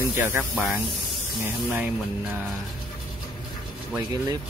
Xin chào các bạn. Ngày hôm nay mình à, quay cái clip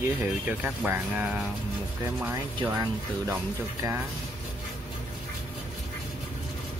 giới thiệu cho các bạn à, một cái máy cho ăn tự động cho cá.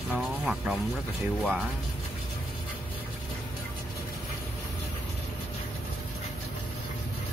Nó hoạt động rất là hiệu quả.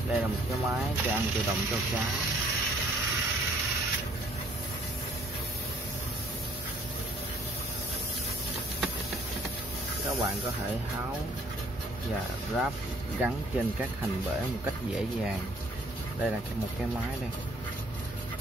Đây là một cái máy cho ăn tự động cho cá. Các bạn có thể tháo và ráp gắn trên các thành bể một cách dễ dàng. Đây là một cái máy đây.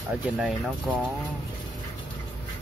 Ở trên đây nó có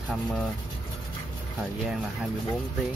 timer thời gian là 24 tiếng.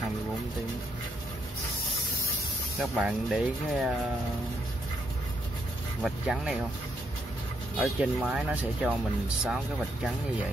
24 tiếng. Các bạn để cái ờ, vạch trắng này không? Ở trên máy nó sẽ cho mình 6 cái vạch trắng như vậy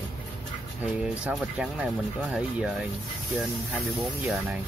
thì sáu vạch trắng này mình có thể dời trên 24 giờ này.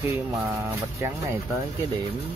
Khi mà vạch trắng này tới cái điểm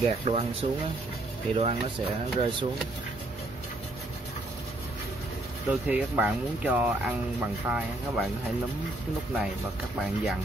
gạt đồ ăn xuống thì đồ ăn nó sẽ rơi xuống. Đôi khi các bạn muốn cho ăn bằng tay các bạn có thể núm cái nút này và các bạn dằn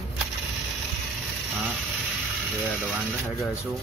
đó đồ ăn có thể rơi xuống.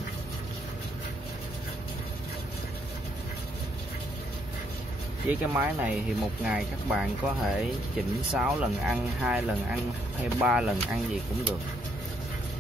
Với cái máy này thì một ngày các bạn có thể chỉnh 6 lần ăn, hai lần ăn, hay ba lần ăn gì cũng được.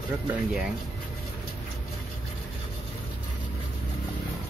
Rất đơn giản.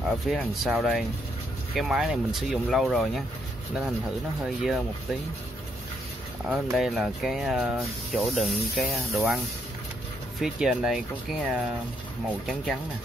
Ở phía đằng sau đây, cái máy này mình sử dụng lâu rồi nhé nên thành thử nó hơi dơ một tí. Ở đây là cái ờ, chỗ đựng cái đồ ăn. Phía trên đây có cái ờ, màu trắng trắng nè.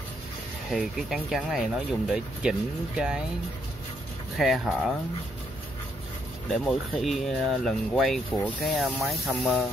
Thì cái trắng trắng này nó dùng để chỉnh cái khe hở để mỗi khi ờ, lần quay của cái ờ, máy Hammer,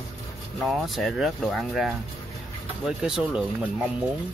nó sẽ rớt đồ ăn ra. Với cái số lượng mình mong muốn,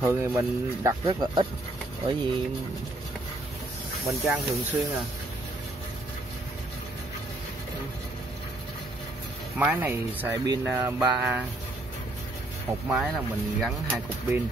thường thì mình đặt rất là ít, bởi vì mình cho ăn thường xuyên à. Máy này xài pin ờ, 3A một máy là mình gắn hai cục pin.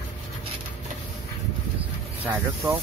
Xài rất tốt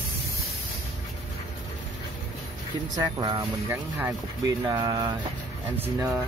chính xác là mình gắn hai cục pin uh, Engineer.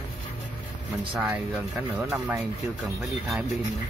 Mình xài gần cả nửa năm nay chưa cần phải đi thay pin nữa.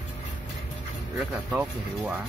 Rất là tốt và hiệu quả.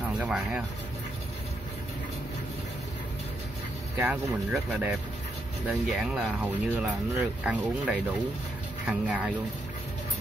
Không các bạn thấy không? Cá của mình rất là đẹp. Đơn giản là hầu như là nó được ăn uống đầy đủ hàng ngày luôn.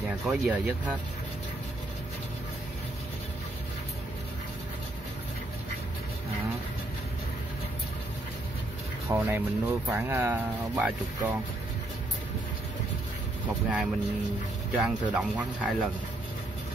Và có giờ giấc hết. Hồ này mình nuôi khoảng ờ, ba chục con. Một ngày mình cho ăn tự động khoảng hai lần.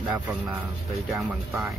Đa phần là tự cho ăn bằng tay.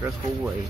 Rất thú vị.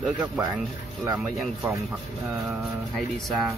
Đối các bạn làm ở văn phòng hoặc uh, hay đi xa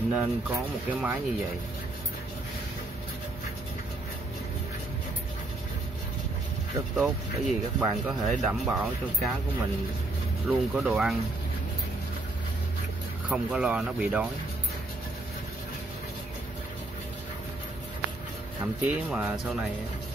nên có một cái máy như vậy. Rất tốt. Bởi vì các bạn có thể đảm bảo cho cá của mình luôn có đồ ăn, không có lo nó bị đói. Thậm chí mà sau này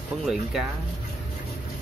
huấn luyện cá,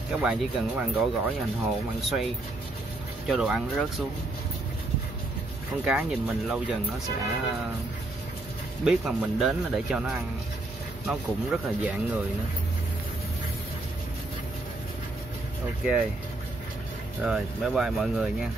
các bạn chỉ cần các bạn gõ gõ vào hành hồ, bạn xoay cho đồ ăn nó rớt xuống. Con cá nhìn mình lâu dần nó sẽ ờ, biết là mình đến để cho nó ăn. Nó cũng rất là dạng người nữa ok. Rồi bye bye mọi người nha.